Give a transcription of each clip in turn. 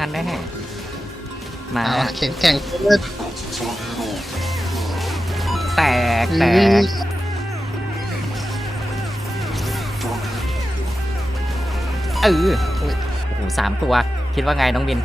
ทันแน่มาเอาแข็งแข็งเลยแตกแตกเออโอ้โหสามตัว คิดว่าไงน้องบิน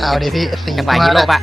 เอาดิพี่สี่จังหวะฮีโร่ปะ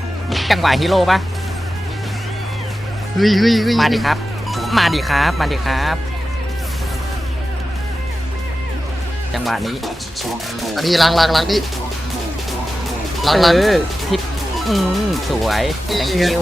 จังหวะฮีโร่ปะเฮ้ยเฮ้ยเฮ้ยมาดิครับ มาดิครับ มาดิครับ จังหวะนี้อันนี้ล้างล้างล้างดิ ล้างล้างเออทิปอืมสวย thank you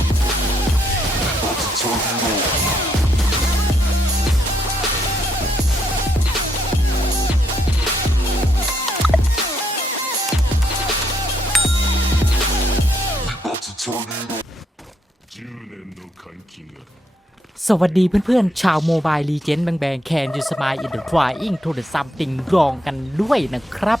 สวัสดีเพื่อนๆ ชาวโมบายลีเจนด์แบงแบงแคนยูสมายอินเดอะทรายอิงทูเดอะซัมติงรองกันด้วยนะครับ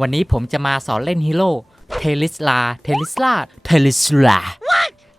วันนี้ผมจะมาสอนเล่นฮีโร่เทลิสลาเทลิสลาเทลิสลา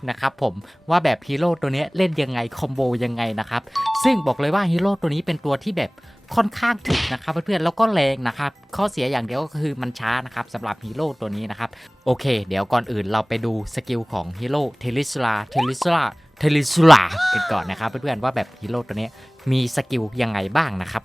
นะครับผมว่าแบบฮีโร่ตัวนี้เล่นยังไง คอมโบยังไงนะครับ ซึ่งบอกเลยว่าฮีโร่ตัวนี้เป็นตัวที่แบบค่อนข้างถึกนะครับเพื่อนๆแล้วก็แรงนะครับ ข้อเสียอย่างเดียวก็คือมันช้านะครับสำหรับฮีโร่ตัวนี้นะครับ โอเค เดี๋ยวก่อนอื่นเราไปดูสกิลของฮีโร่เทลิสลาเทลิสลา เทลิสุลากันก่อนนะครับเพื่อนๆว่าแบบฮีโร่ตัวนี้มีสกิลยังไงบ้างนะครับ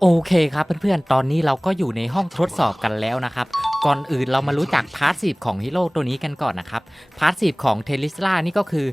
โอเคครับเพื่อนๆ ตอนนี้เราก็อยู่ในห้องทดสอบกันแล้วนะครับ ก่อนอื่นเรามารู้จักพาสซีฟของฮีโร่ตัวนี้กันก่อนนะครับ พาสซีฟของเทลิสลานี่ก็คือ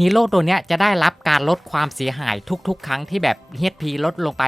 ฮีโร่ตัวเนี้ยจะได้รับการลดความเสียหายทุกๆ ครั้งที่แบบ HP ลดลงไป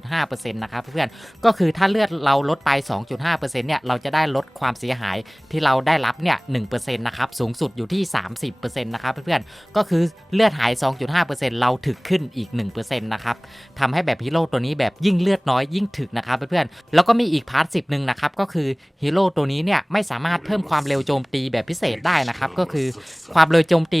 2.5%นะครับเพื่อนก็คือถ้าเลือดเราลดไป 2.5%เนี่ยเราจะได้ลดความเสียหายที่เราได้รับเนี่ย1%นะครับสูงสุดอยู่ที่ 30%นะครับเพื่อนก็คือเลือดหาย 2.5%เราถึกขึ้นอีก 1%นะครับทำให้แบบฮีโร่ตัวนี้แบบยิ่งเลือดน้อยยิ่งถึกนะครับเพื่อนแล้วก็มีอีกพาร์ทสิบหนึ่งนะครับก็คือฮีโร่ตัวนี้เนี่ยไม่สามารถเพิ่มความเร็วโจมตีแบบพิเศษได้นะครับก็คือความเร็วโจมตี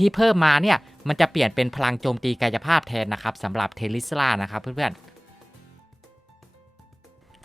ที่เพิ่มมาเนี่ยมันจะเปลี่ยนเป็นพลังโจมตีกายภาพแทนนะครับสำหรับเทลิสลานะครับเพื่อนๆ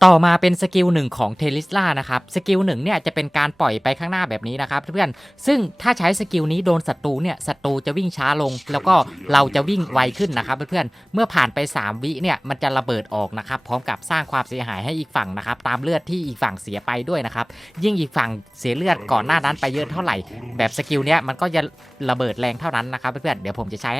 ต่อมาเป็นสกิลหนึ่งของเทลิสลานะครับสกิลหนึ่งเนี่ยจะเป็นการปล่อยไปข้างหน้าแบบนี้นะครับเพื่อนๆซึ่งถ้าใช้สกิลนี้โดนศัตรูเนี่ยศัตรูจะวิ่งช้าลง แล้วก็เราจะวิ่งไวขึ้นนะครับเพื่อนๆเมื่อผ่านไป 3 วิเนี่ยมันจะระเบิดออกนะครับพร้อมกับสร้างความเสียหายให้อีกฝั่งนะครับตามเลือดที่อีกฝั่งเสียไปด้วยนะครับยิ่งอีกฝั่งเสียเลือดก่อนหน้านั้นไปเยอะเท่าไหร่ แบบสกิลเนี้ยมันก็จะระเบิดแรงเท่านั้นนะครับเพื่อนๆเดี๋ยวผมจะใช้ใ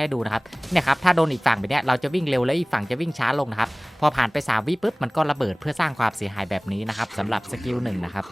ห้ดูนะครับเนี่ยครับถ้าโดนอีกฝั่งแบบเนี้ยเราจะวิ่งเร็วแล้วอีกฝั่งจะวิ่งช้าลงนะครับ พอผ่านไป3วิปุ๊บมันก็ระเบิดเพื่อสร้างความเสียหายแบบนี้นะครับสำหรับสกิลหนึ่งนะครับ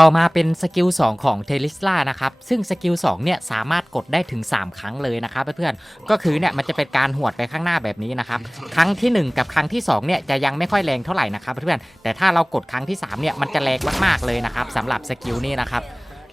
ต่อมาเป็นสกิล2ของเทลิสลานะครับ ซึ่งสกิล2เนี่ยสามารถกดได้ถึง 3 ครั้งเลยนะครับเพื่อนๆ ก็คือเนี่ยมันจะเป็นการหวดไปข้างหน้าแบบนี้นะครับ ครั้งทีหนึ่1 กับครั้งที่2เนี่ยจะยังไม่ค่อยแรงเท่าไหร่นะครับเพื่อนๆ แต่ถ้าเรากดครั้งที่3เนี่ยมันจะแรงมากๆเลยนะครับสำหรับสกิลนี้นะครับ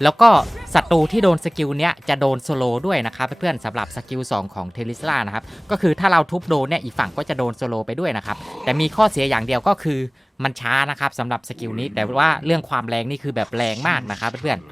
แล้วก็ ศัตรูที่โดนสกิลเนี้ยจะโดนโซโลด้วยนะครับเพื่อนๆสำหรับสกิล2ของเทลิสลานะครับก็คือถ้าเราทุบโดนเนี่ยอีกฝั่งก็จะโดนโซโลไปด้วยนะครับแต่มีข้อเสียอย่างเดียวก็คือมันช้านะครับสำหรับสกิลนี้แต่ว่าเรื่องความแรงนี่คือแบบแรงมากนะครับเพื่อนๆ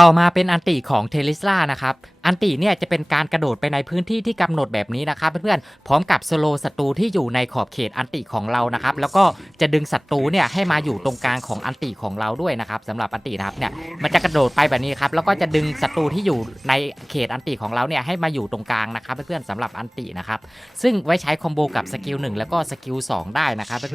ต่อมาเป็นอันติของเทลิสลานะครับ อันติเนี่ยจะเป็นการกระโดดไปในพื้นที่ที่กำหนดแบบนี้นะครับเพื่อนๆพร้อมกับสโลศัตรูที่อยู่ในขอบเขตอันติของเรานะครับแล้วก็จะดึงศัตรูเนี่ยให้มาอยู่ตรงกลางของอันติของเราด้วยนะครับสำหรับอันตินะครับเนี่ยมันจะกระโดดไปแบบนี้ครับแล้วก็จะดึงศัตรูที่อยู่ในเขตอันติของเราเนี่ยให้มาอยู่ตรงกลางนะครับเพื่อนๆสำหรับอันตินะครับซึ่งไว้ใช้คอมโบกับสกิล1แล้วก็สกิล2ได้นะครับเ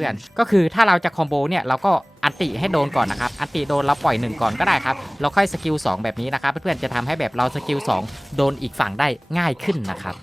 พื่อนๆก็คือถ้าเราจะคอมโบเนี่ยเราก็อันติให้โดนก่อนนะครับ อันติโดนเราปล่อยหนึ่งก่อนก็ได้ครับแล้วค่อยสกิล2แบบนี้นะครับ เพื่อนๆจะทำให้แบบเราสกิล2โดนอีกฝั่งได้ง่ายขึ้นนะครับ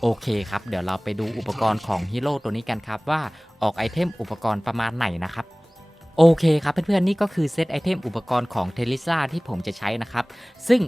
โอเคครับ เดี๋ยวเราไปดูอุปกรณ์ของฮีโร่ตัวนี้กันครับว่าออกไอเทมอุปกรณ์ประมาณไหนนะครับ โอเคครับเพื่อนๆนี่ก็คือเซตไอเทมอุปกรณ์ของเทลิซ่าที่ผมจะใช้นะครับ ซึ่ง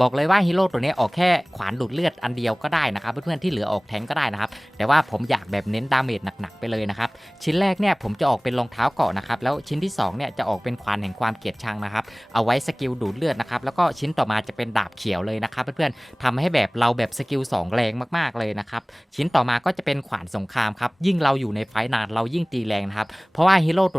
บอกเลยว่าฮีโร่ตัวนี้ออกแค่ขวานดูดเลือดอันเดียวก็ได้นะครับ เพื่อนๆที่เหลือออกแทงก็ได้นะครับ แต่ว่าผมอยากแบบเน้นดาเมจหนักๆไปเลยนะครับ ชิ้นแรกเนี่ยผมจะออกเป็นรองเท้าเกาะนะครับ แล้วชิ้นที่2เนี่ยจะออกเป็นควานแห่งความเกลียดชังนะครับ เอาไว้สกิลดูดเลือดนะครับ แล้วก็ชิ้นต่อมาจะเป็นดาบเขียวเลยนะครับ เพื่อนๆทำให้แบบเราแบบสกิล2แรงมากๆเลยนะครับ ชิ้นต่อมาก็จะเป็นขวานสงครามครับ ยิ่งเราอยู่ในไฟนานเรายิ่งตีแรงนะครับ เพราะว่าฮีโร่ตั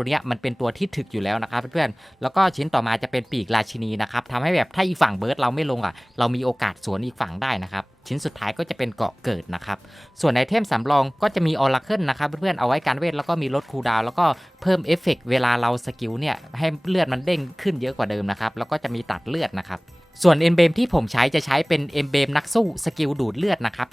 วนี้มันเป็นตัวตัวที่ถึกอยู่แล้วนะครับเพื่อนๆแล้วก็ชิ้นต่อมาจะเป็นปีกราชินีนะครับทำให้แบบถ้าอีกฝั่งเบิร์ดเราไม่ลงอะ เรามีโอกาสสวนอีกฝั่งได้นะครับชิ้นสุดท้ายก็จะเป็นเกาะเกิดนะครับ ส่วนไอเทมสำรองก็จะมีออร์เคิลนะครับเพื่อนๆเอาไว้การเวทแล้วก็มีลดคูลดาวแล้วก็เพิ่มเอฟเฟกต์เวลาเราสกิลเนี่ยให้เลือดมันเด้งขึ้นเยอะกว่าเดิมนะครับแล้วก็จะมีตัดเลือดนะครับส่วนเอ็มเบมที่ผมใช้จะใช้เป็นเอ็มเบมนักสู้สกิลดูดเลือดนะครับ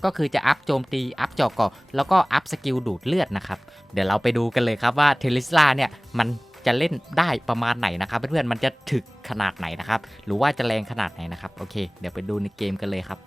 ก็คือจะอัพโจมตีอัพจาะเกาะแล้วก็อัพสกิลดูดเลือดนะครับเดี๋ยวเราไปดูกันเลยครับว่าเทลิสลาเนี่ยมัน จะเล่นได้ประมาณไหนนะครับเพื่อนๆมันจะถึกขนาดไหนนะครับ หรือว่าจะแรงขนาดไหนนะครับโอเค เดี๋ยวไปดูในเกมกันเลยครับ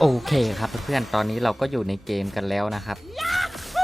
โอเคครับเพื่อนๆตอนนี้เราก็อยู่ในเกมกันแล้วนะครับ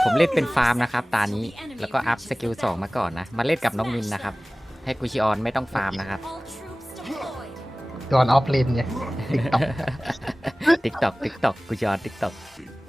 ผมเล่นเป็นฟาร์มนะครับตานี้แล้วก็อัพสกิล2มาก่อนนะมาเล่นกับน้องมินนะครับ ให้กุชิออนไม่ต้องฟาร์มนะครับดอนออฟเลนไงติ๊กต็อกติ๊กตอกติ๊กตอกกูจอติ๊กตอก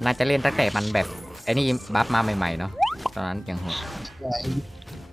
น่าจะเล่นตั้งแต่มันแบบไอ้นี่บัฟมาใหม่ๆเนาะตอนนั้นยังโหด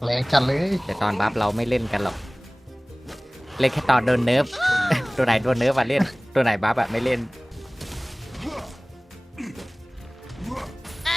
แรงจัดเลยแต่ตอนบัฟเราไม่เล่นกันหรอก เล่นแค่ตอนโดนเนิร์ฟ ตัวไหนโดนเนิร์ฟอะเล่น ตัวไหนบัฟอะไม่เล่น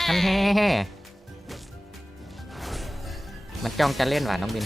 ทันแฮ่มันจ้องจะเล่นว่ะน้องบิน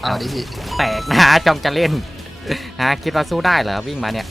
เอาดิพี่ แตกนะจ้องจะเล่นฮะคิดว่าสู้ได้เหรอวิ่งมาเนี่ย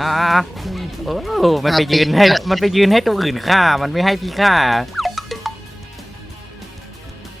อ่าโอ้มันไปยืนให้ มันไปยืนให้ตัวอื่นฆ่า มันไม่ให้พี่ฆ่า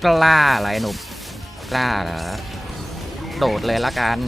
กล้าอะไรหนุ่มกล้าเหรอ โดดเลยละกัน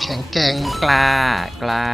แข็งแกร่งกล้ากล้า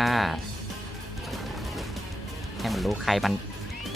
ให้มันรู้ใครมัน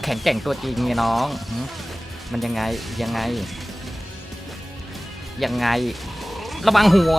แข็งแกร่งตัวจริงไงน้องหึมันยังไงยังไง ยังไง ระวังหัว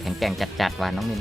แข็งแกร่งจัดๆว่ะน้องมิน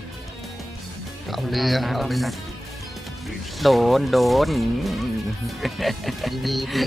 เอาเรื่องเอาเรื่องโดนโดนดีดีดี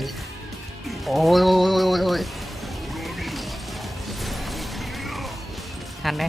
โอ้ยโอ้ยโอ้ยโอ้ยท่านแน่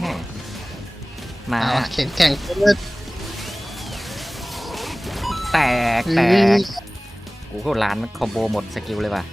มาเอาแข็งแกร่งเลยแตกแตเฮ้กยกูก็ร้านคอมโบหมดสกิลเลยว่ะ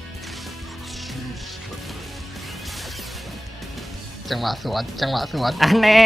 จังหวะสวนจังหวะสวนอันแน่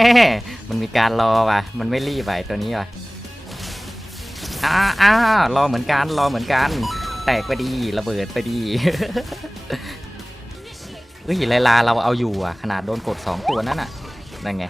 มันมีการรอว่ะ มันไม่รีบไปตัวนี้ว่ะอ้าอ้ารอเหมือนกัน รอเหมือนกัน แตกไปดีระเบิดไปดี เฮ้ยไลลาเราเอาอยู่อะ ขนาดโดนกด2ตัวนั่นน่ะ นั่นไง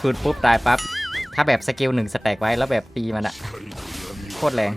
พูดปุ๊บตายปั๊บ ถ้าแบบสกิลหนึ่งสแต็กไว้แล้วแบบตีมันอะโคตรแรง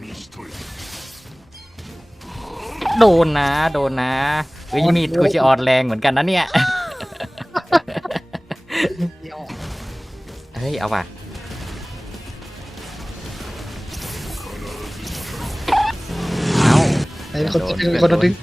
โดนนะ โดนนะเฮ้ยมีดกูจะออนแรงเหมือนกันนะเนี่ย ยเอาว่ะเอาไอ้คนจะดึงคนจะดึง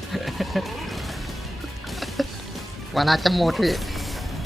วานาจะหมดพี่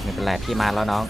ไม่เป็นไรพี่มาแล้วน้อง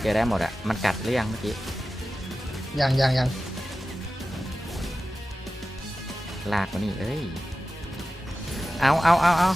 เจอได้หมดอะมันกัดหรือยังเมื่อกี้ยังยังยังลากมานี่เอ้ยเอาเอาเอาเอา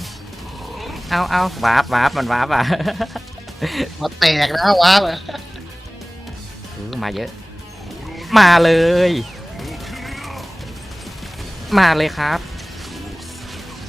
เอาเอาวาร์ปวาร์ปมันวาร์ปอะมาแตกนะว้าบเออ มาเยอะ มาเลย มาเลยครับ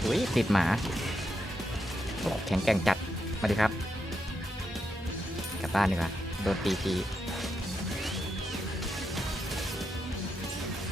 อุ้ยติดหมาโอ้แข็งแกร่งจัด มาดิครับ กลับบ้านดีกว่า โดนตีที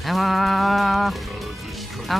เอาเอา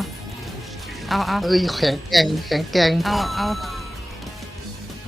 เอาเอาเอ้ยแข็งแกร่งแข็งแกร่งเอาเอา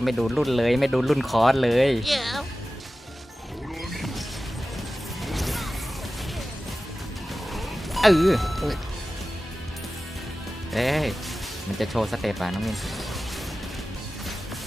ไม่ดูรุ่นเลย ไม่ดูรุ่นคอร์สเลย เออเอ้ยมันจะโชว์สเต็ปอะน้องมิน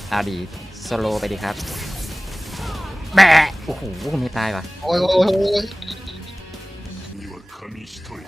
เอาดีโซโลไปดีครับแบะโอ้โหไม่ตายว่ะโอ้ยโอ้ยโอ้ย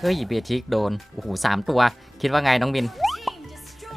เฮ้ยเบียทิกโดน โอ้โหสามตัว คิดว่าไงน้องมิน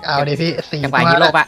เอาดิพี่สี่จังหวะตัวฮีโร่ปะ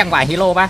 จังหวะฮีโร่ปะ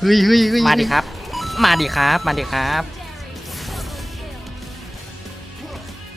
เฮ้ยเฮ้ยเฮ้ยมาดิครับ มาดิครับ มาดิครับ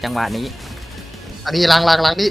จังหวะนี้อันนี้ล้างล้างล้างดิ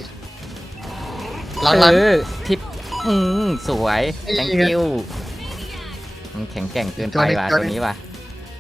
ล้างล้าง เออทิปอืมสวยนี่ thank ไง you มันแข็งแกร่งเกินตัวไปนี้ว่ะตัวตัวนี้นี้ว่ะ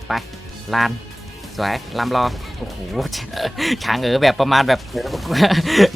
ไปลาน สวยลำรอโอ้โหช้างเอ๋อแบบประมาณแบบ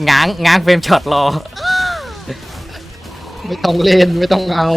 ง้างง้างเฟรมช็อตรอ ไม่ต้องเล่นไม่ต้องเอา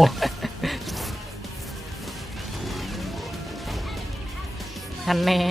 เท่านแน่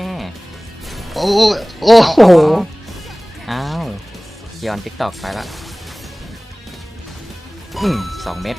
โอ้โอ้โหอ้าวเกี ยอนติ๊กตอกไปละอืมสองเม็ด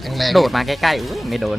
แรงๆโดดมาใกล้ๆอุ้ยไม่โดน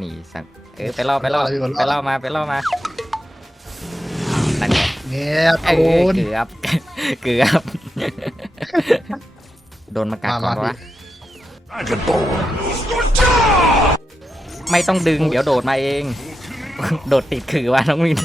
นี่สังเออไปล่อไปล่อไปล่อมาไปล่อมานั่นไงเนี่ยเอโดอนเกือบเกือบโดนมากัดก่อนมามาวะไม่ต้องดึง เดี๋ยวโดดมาเอง โดดติดคือว่าน้องวิน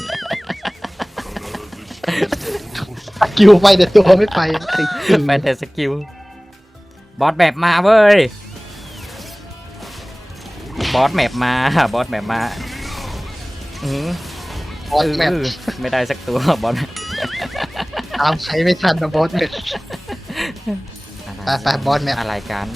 สกิลไปแต่ตัวไม่ไปติดขื่อไปแต่สกิล บอสแบบมาเว้ย บอสแมปมา บอสแมปมาอืมบอสแมปเออไม่ได้สักตัวบอสตามใช้ไม่ทันนะบอสเนี่ยไปไปบอสแมปอะไรกัน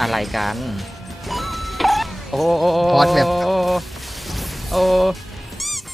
อะไรกัน โอ้โอ้บอสแมปโอ้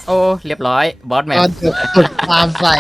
โอ้ เรียบร้อย บอสแมตปอนเดือดสุดตามใส่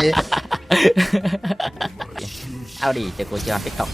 เอาดิเจอกูจอนติ๊กต็อก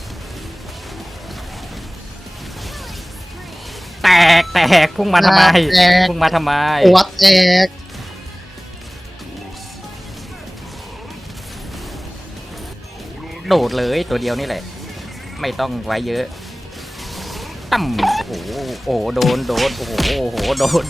แตกแตกพุ่งมาทำไมแตก พุ่งมาทำไม หัวแตกโดดเลยตัวเดียวนี่แหละ ไม่ต้องไว้เยอะตั้มโอ้โหโอ้โหโดนโดนโอ้โหโอ้โหโดน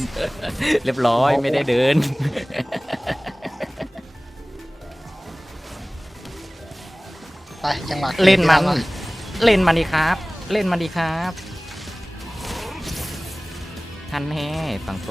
เรียบร้อยไม่ได้เดิน ไปจังหวะเล่นมันวะเล่นมันดีครับ เล่นมันดีครับฮันแฮ่ฟังโต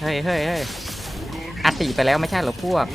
เฮ้ยเฮ้ยเฮ้ยอัดติไปแล้วไม่ใช่เหรอพวก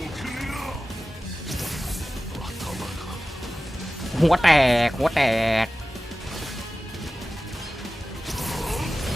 หัวแตก หัวแตก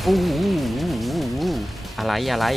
อู้หูอู้หูอู้หูอะไรอะไร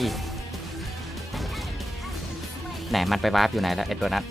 ไหนมันไปวาร์ปอยู่ไหนแล้วไอตัวนั้น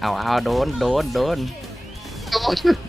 เอาเอาโดนโดนโดน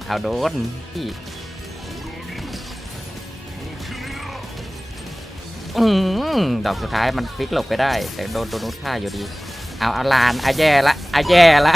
เอาโดนพี่อืมดอกสุดท้ายมันฟิกหลบไปได้ แต่โดนตัวนู้นฆ่าอยู่ดี เอาเอาลานอะแย่ละอะแย่ละ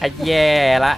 อะแย่ละ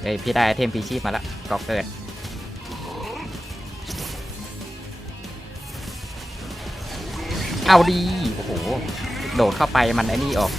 เฮ้ยพี่ได้ไอเทมพีชีพมาละก็เกิด เอาดี โอ้โห โดดเข้าไปมันไอ้นี่ออก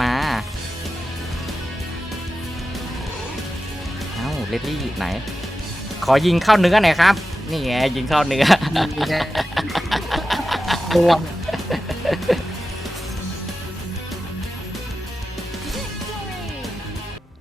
มา เอ้าเลดลี่ไหน ขอยิงเข้าเนื้อหน่อยครับ นี่ไงยิงเข้าเนื้อ นี่ไงรวม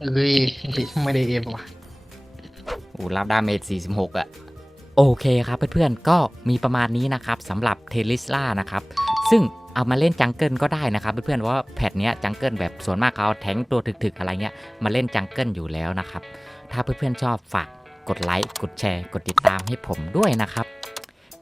เอ้ยไม่ได้เอมว่ะโอ้รับดาเมจ46อะ โอเคครับเพื่อนๆก็มีประมาณนี้นะครับสำหรับเทลิสลานะครับซึ่งเอามาเล่นจังเกิลก็ได้นะครับเพื่อนๆเพราะว่าแพทเนี้ยจังเกิลแบบส่วนมากเขาแทงตัวถึกๆอะไรเงี้ยมาเล่นจังเกิลอยู่แล้วนะครับถ้าเพื่อนๆชอบฝากกดไลค์กดแชร์กดติดตามให้ผมด้วยนะครับ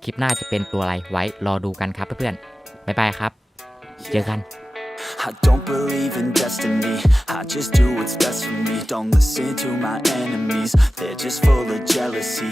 คลิปหน้าจะเป็นตัวอะไรไว้รอดูกันครับเพื่อนๆบ๊ายบายครับ เจอกัน I don't believe in destiny. I just do what's best for me. Don't listen to my enemies. They're just full of jealousy.